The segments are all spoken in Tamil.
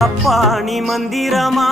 பாணி மந்திரமா?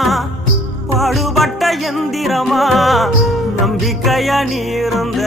பாடுபட்ட எந்திரமா? நம்பிக்கையா நீ இருந்த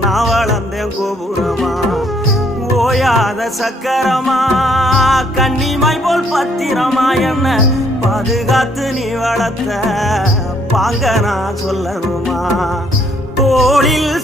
நான் வளர்ந்தேன் கோபுரமா? ஓயாத சக்கரமா? கன்னிமாய் போல் பத்திரமா? என்ன பாதுகாத்து நீ வளர்த்த? பாங்க நான் சொல்லணுமா? தோளில்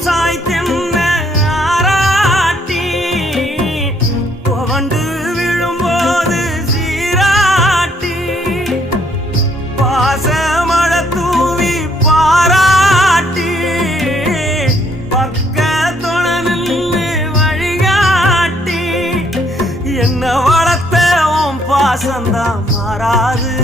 என்ன வளர்த்த உன் பாசந்தான் மாறாது?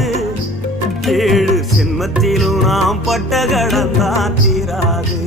ஏழு சென்மத்திலும் நாம் பட்ட கடந்தான் தீராது.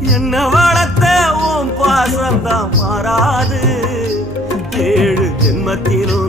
என்ன வளர்த்த உன் பாசந்தான் மாறாது? ஏழு ஜென்மத்திலும்